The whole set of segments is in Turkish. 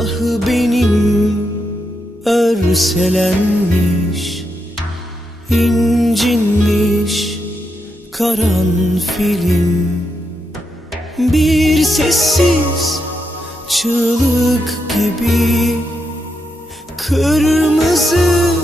Ah benim örselenmiş incinmiş karanfilim. Bir sessiz çığlık gibi Kırmızı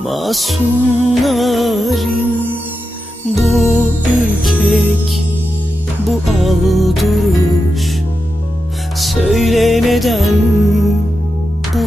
masum narin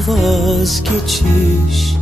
vazgeçiş.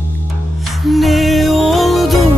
Ne oldu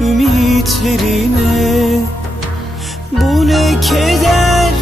ümitlerine? Bu ne keder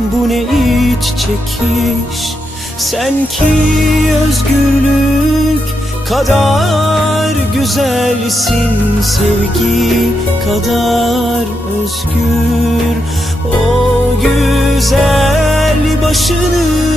bu ne iç çekiş. Sen ki özgürlük kadar güzelsin Sevgi kadar özgür. O güzel başını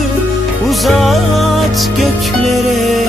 uzat göklere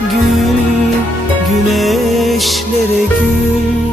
Gül güneşlere gül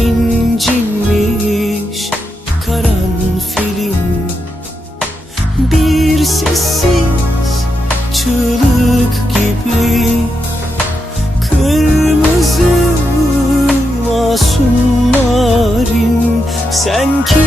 incinmiş karanfilim Bir sessiz çığlık gibi Kırmızı masum narin Sen ki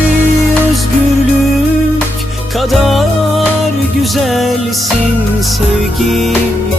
özgürlük kadar güzelsin Sevgi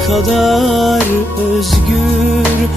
kadar özgür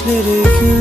düşleri gün